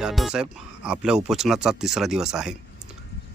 जाधव साहेब आपल्या उपोषणाचा तिसरा दिवस आहे.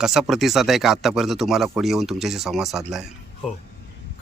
कसा प्रतिसाद आहे का आत्तापर्यंत तुम्हाला कोणी येऊन तुमच्याशी संवाद साधला आहे हो.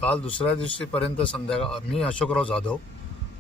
काल दुसऱ्या दिवशीपर्यंत संध्याकाळ मी अशोकराव जाधव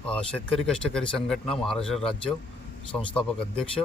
शेतकरी कष्टकरी संघटना महाराष्ट्र राज्य संस्थापक अध्यक्ष.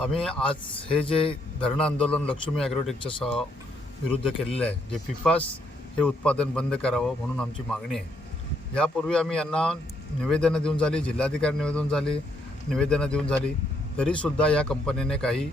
आम्ही आज हे जे धरणं आंदोलन लक्ष्मी ॲग्रोटेकच्या स विरुद्ध केलेलं आहे जे फिफास हे उत्पादन बंद करावं म्हणून आमची मागणी आहे. यापूर्वी आम्ही यांना निवेदनं देऊन झाली जिल्हाधिकारी निवेदन झाली निवेदनं देऊन झाली तरीसुद्धा या कंपनीने काही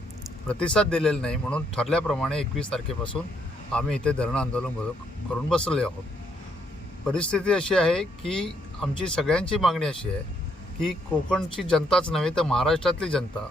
प्रतिसाद दिलेला नाही म्हणून ठरल्याप्रमाणे एकवीस तारखेपासून आम्ही इथे धरणं आंदोलन ब- करून बसले आहोत. परिस्थिती अशी आहे की आमची सगळ्यांची मागणी अशी आहे की कोकणची जनताच नव्हे तर महाराष्ट्रातली जनता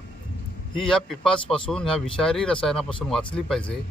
ही या पिपासपासून ह्या विषारी रसायनापासून वाचली पाहिजे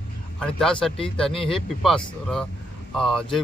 आणि त्यासाठी त्यांनी हे पिपास र जे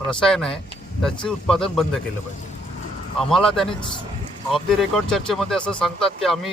रसायन आहे त्याचे उत्पादन बंद केलं पाहिजे. आम्हाला त्यांनी ऑफ द रेकॉर्ड चर्चेमध्ये असं सांगतात की आम्ही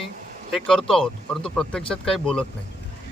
हे करतो आहोत परंतु प्रत्यक्षात काही बोलत नाही.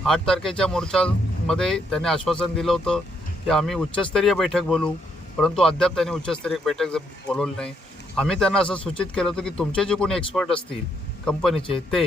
आठ तारखेच्या मोर्चामध्ये त्यांनी आश्वासन दिलं होतं की आम्ही उच्चस्तरीय बैठक बोलू परंतु अद्याप त्यांनी उच्चस्तरीय बैठक बोलवली नाही. आम्ही त्यांना असं सूचित केलं होतं की तुमचे जे कोणी एक्सपर्ट असतील कंपनीचे ते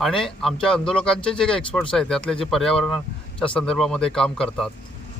आणि आमच्या आंदोलकांचे जे काही एक्सपर्ट्स आहेत त्यातले जे पर्यावरणाच्या संदर्भामध्ये काम करतात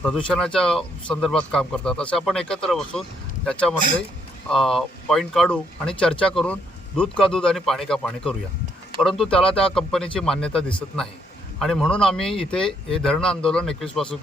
प्रदूषणाच्या संदर्भात काम करतात असे आपण एकत्र बसून त्याच्यामध्ये पॉईंट काढू आणि चर्चा करून दूध का दूध आणि पाणी का पाणी करूया. परंतु त्याला त्या कंपनीची मान्यता दिसत नाही. आणि म्हणून आम्ही इथे हे धरणं आंदोलन एकवीसपासून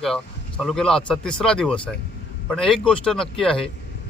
चालू केलं. आजचा तिसरा दिवस आहे. पण एक गोष्ट नक्की आहे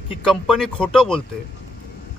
की कंपनी खोटं बोलते.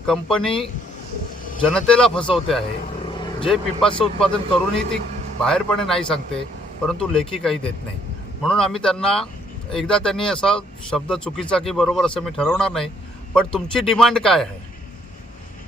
कंपनी जनतेला फसवते आहे. जे पिपाचं उत्पादन करूनही ती बाहेरपणे नाही सांगते परंतु लेखी काही देत नाही. म्हणून आम्ही त्यांना एकदा त्यांनी असा शब्द चुकीचा की बरोबर असं मी ठरवणार नाही पण तुमची डिमांड काय आहे?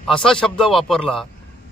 असा शब्द वापरला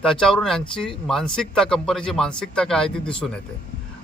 त्याच्यावरून यांची मानसिकता कंपनीची मानसिकता काय आहे ती दिसून येते.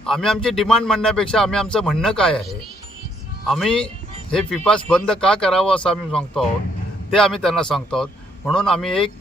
आम्ही आमची डिमांड म्हणण्यापेक्षा आम्ही आमचं म्हणणं काय आहे? आम्ही हे पिपास बंद का करावं असं आम्ही सांगतो आहोत? ते आम्ही त्यांना सांगतो आहोत. म्हणून आम्ही एक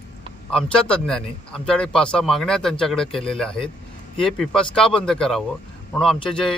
आमच्या तज्ज्ञांनी आमच्याकडे पाच सहा मागण्या त्यांच्याकडे केलेल्या आहेत की हे पिपास का बंद करावं? म्हणून आमचे जे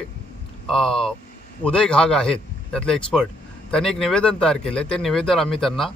उदय घाग आहेत त्यातले एक्सपर्ट त्यांनी एक निवेदन तयार केले. ते निवेदन आम्ही त्यांना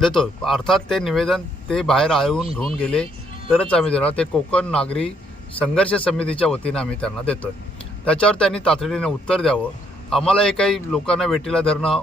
देतो अर्थात ते निवेदन ते बाहेर आळवून घेऊन गेले तरच आम्ही देणार. ते कोकण नागरी संघर्ष समितीच्या वतीनं आम्ही त्यांना देतो आहे त्याच्यावर त्यांनी तातडीने उत्तर द्यावं. आम्हाला हे काही लोकांना वेटीला धरणं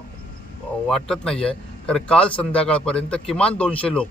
वाटत नाही आहे कारण काल संध्याकाळपर्यंत किमान दोनशे लोक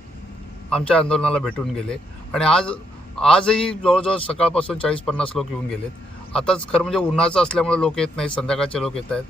आमच्या आंदोलनाला भेटून गेले. आणि आज आजही जवळजवळ सकाळपासून चाळीस पन्नास लोक येऊन गेलेत. आताच खरं म्हणजे उन्हाचं असल्यामुळे लोक येत नाही संध्याकाळचे लोक येत आहेत.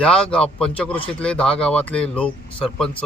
या गाव पंचक्रोशीतले दहा गावातले लोक सरपंच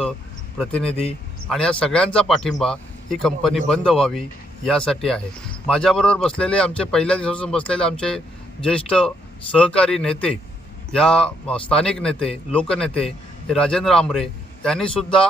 प्रतिनिधी आणि या सगळ्यांचा पाठिंबा ही कंपनी बंद व्हावी यासाठी आहे. माझ्याबरोबर बसलेले आमचे पहिल्या दिवसापासून बसलेले आमचे ज्येष्ठ सहकारी नेते या स्थानिक नेते लोकनेते हे राजेंद्र आमरे त्यांनीसुद्धा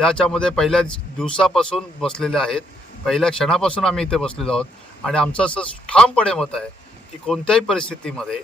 याच्यामध्ये पहिल्या दिवसापासून बसलेले आहेत. पहिल्या क्षणापासून आम्ही इथे बसलेलो आहोत. आणि आमचं असं ठामपणे मत आहे की कोणत्याही परिस्थितीमध्ये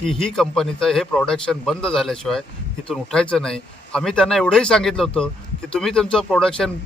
की ही कंपनीचं हे प्रोडक्शन बंद झाल्याशिवाय इथून उठायचं नाही. आम्ही त्यांना एवढंही सांगितलं होतं की तुम्ही तुमचं प्रोडक्शन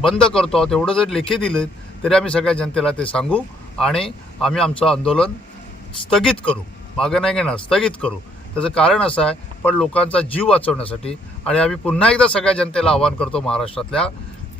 बंद करतो आहोत. एवढं जर लेखी दिलं तरी आम्ही सगळ्या जनतेला ते सांगू आणि आम्ही आमचं आंदोलन स्थगित करू. मागं नाही घेणार स्थगित करू. त्याचं कारण असं आहे पण लोकांचा जीव वाचवण्यासाठी आणि आम्ही पुन्हा एकदा सगळ्या जनतेला आवाहन करतो महाराष्ट्रातल्या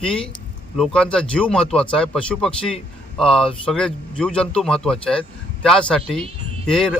की लोकांचा जीव महत्त्वाचा आहे पशुपक्षी सगळे जीवजंतू महत्त्वाचे आहेत. त्यासाठी हे र-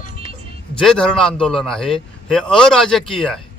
जे धरणं आंदोलन आहे हे अराजकीय आहे.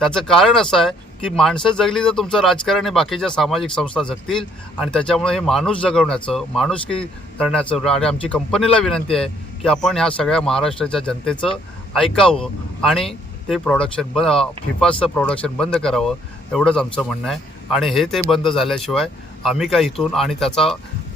त्याचं कारण असं आहे की माणसं जगली तर तुमचं राजकारण हे बाकीच्या सामाजिक संस्था जगतील आणि त्याच्यामुळे हे माणूस जगवण्याचं माणूसकी करण्याचं आणि आमची कंपनीला विनंती आहे की आपण ह्या सगळ्या महाराष्ट्राच्या जनतेचं ऐकावं आणि ते प्रोडक्शन ब फिफाचं प्रोडक्शन बंद करावं एवढंच आमचं म्हणणं आहे. आणि हे ते बंद झाल्याशिवाय आम्ही काय इथून आणि त्याचा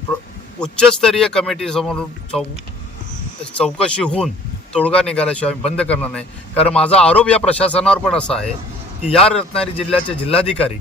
प्र उच्चस्तरीय कमिटीसमोर चौ चौकशी होऊन तोडगा निघाल्याशिवाय आम्ही बंद करणार नाही. कारण माझा आरोप या प्रशासनावर पण असा आहे की या रत्नागिरी जिल्ह्याचे जिल्हाधिकारी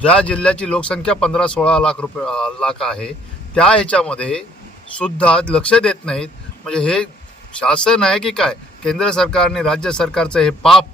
ज्या जिल्ह्याची लोकसंख्या पंधरा सोळा लाख रुपये लाख आहे त्या ह्याच्यामध्ये सुद्धा लक्ष देत नाहीत. म्हणजे हे शासन आहे की काय? केंद्र सरकारने राज्य सरकारचं हे पाप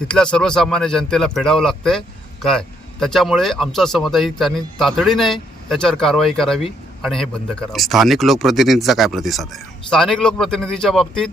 इथल्या सर्वसामान्य जनतेला फेडावं लागतंय. काय? त्याच्यामुळे आमचं असं मत आहे त्यांनी तातडीने याच्यावर कारवाई करावी आणि हे बंद करावं. स्थानिक लोकप्रतिनिधींचा काय प्रतिसाद आहे? स्थानिक लोकप्रतिनिधीच्या बाबतीत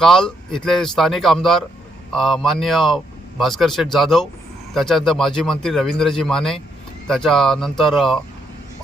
काल इथले स्थानिक आमदार अ, माननीय भास्कर शेठ जाधव त्याच्यानंतर माजी मंत्री रवींद्रजी माने त्याच्यानंतर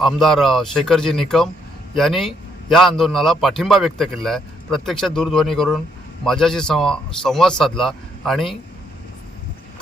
आमदार शेखरजी निकम यांनी या आंदोलनाला पाठिंबा व्यक्त केला आहे. प्रत्यक्षात दूरध्वनी करून माझ्याशी संवा संवाद साधला आणि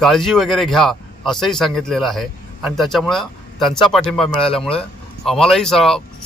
काळजी वगैरे घ्या असंही सांगितलेलं आहे. आणि त्याच्यामुळं त्यांचा पाठिंबा मिळाल्यामुळे आम्हालाही स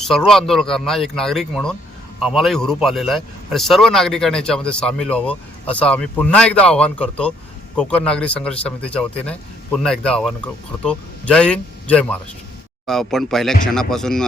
सर्व आंदोलकांना एक नागरिक म्हणून आम्हालाही हुरूप आलेला आहे. आणि सर्व नागरिकांनी याच्यामध्ये सामील व्हावं असं आम्ही पुन्हा एकदा आवाहन करतो. कोकण नागरिक संघर्ष समितीच्या वतीने पुन्हा एकदा आवाहन करतो. जय हिंद जय महाराष्ट्र. आपण पहिल्या क्षणापासून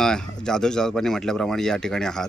जाधव साहेबांनी म्हटल्याप्रमाणे या ठिकाणी आहात.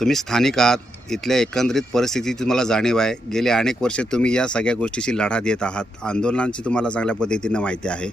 तुम्ही स्थानिक आहात. इथल्या एकंदरीत परिस्थितीची तुम्हाला जाणीव आहे. गेले अनेक वर्ष तुम्ही या सगळ्या गोष्टीशी लढा देत आहात. आंदोलनांची तुम्हाला चांगल्या पद्धतीनं माहिती आहे.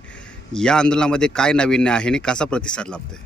या आंदोलनामध्ये काय नाविन्य आहे आणि कसा प्रतिसाद लाभतोय?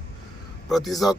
प्रतिसाद.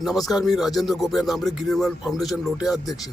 नमस्कार मी राजेंद्र गोपे आंबरे ग्रीनवर्ल्ड फाउंडेशन लोटे अध्यक्ष.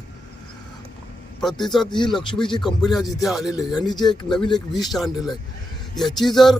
प्रतिसाद ही लक्ष्मीची कंपनी आज इथे आलेली आहे. यांनी जे एक नवीन एक विष आणलेलं आहे. याची जर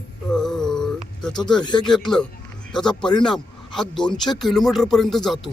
त्याचं जर हे घेतलं त्याचा परिणाम हा दोनशे किलोमीटरपर्यंत जातो.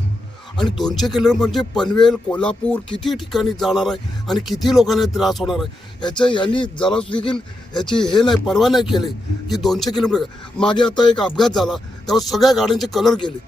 आणि दोनशे किलोमीटर म्हणजे पनवेल कोल्हापूर किती ठिकाणी जाणार आहे आणि किती लोकांना त्रास होणार आहे याच्या यांनी जरा देखील याची हे नाही परवा नाही केली की दोनशे किलोमीटर. मागे आता एक अपघात झाला तेव्हा सगळ्या गाड्यांचे कलर गेले.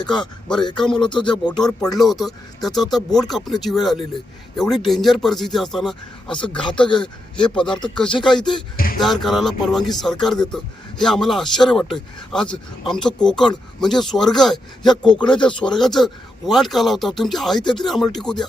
एका बरं एका मुलाचं ज्या बोटावर पडलं होतं त्याचं आता बोट कापण्याची वेळ आलेली आहे. एवढी डेंजर परिस्थिती असताना असं घातक हे पदार्थ कसे काय इथे तयार करायला परवानगी सरकार देतं हे आम्हाला आश्चर्य वाटतं आज आमचं कोकण म्हणजे स्वर्ग आहे या कोकणाच्या स्वर्गाचं वाट का लावता तुमच्या आई ते तरी आम्हाला टिकू द्या.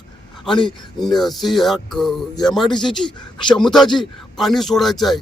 आणि सी ह्या एम आय डी सीची क्षमता जी पाणी सोडायचं आहे.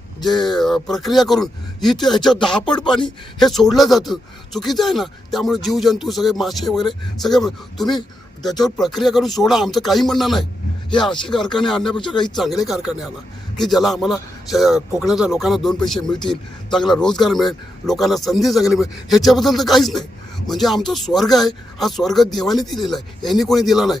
जे प्रक्रिया करून ही ते ह्याच्यात दहापट पाणी हे सोडलं जातं. चुकीचं आहे ना? त्यामुळे जीवजंतू सगळे मासे वगैरे सगळे तुम्ही त्याच्यावर प्रक्रिया करून सोडा. आमचं काही म्हणणं नाही. हे असे कारखाने आणण्यापेक्षा काही चांगले कारखाने आणा. की ज्याला आम्हाला श- कोकणाच्या लोकांना दोन पैसे मिळतील चांगला रोजगार मिळेल लोकांना संधी चांगली मिळेल ह्याच्याबद्दल तर काहीच नाही. म्हणजे आमचा स्वर्ग आहे. हा स्वर्ग देवाने दिलेला आहे. यांनी कोणी दिला नाही.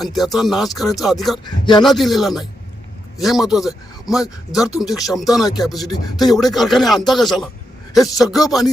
आणि त्याचा नाश करायचा अधिकार यांना दिलेला नाही. हे महत्त्वाचं आहे. मग जर तुमची क्षमता नाही कॅपॅसिटी तर एवढे कारखाने आणता कशाला? हे सगळं पाणी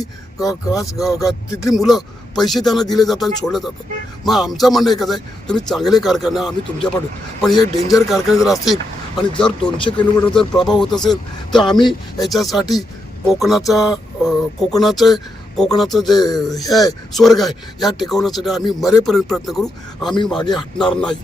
तिथली मुलं पैसे त्यांना दिले जातात आणि सोडले जातात. मग आमचं म्हणणं एकच आहे तुम्ही चांगले कारखाने आम्ही तुमच्या पाठवू पण हे डेंजर कारखाने जर असतील आणि जर दोनशे किलोमीटर जर प्रभाव होत असेल तर आम्ही याच्यासाठी कोकणाचा अं, कोकणाचं कोकणाचं जे हे आहे स्वर्ग आहे या टिकवण्यासाठी आम्ही मरेपर्यंत प्रयत्न करू. आम्ही मागे हटणार नाही.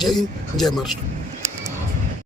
जय हिंद जय महाराष्ट्र.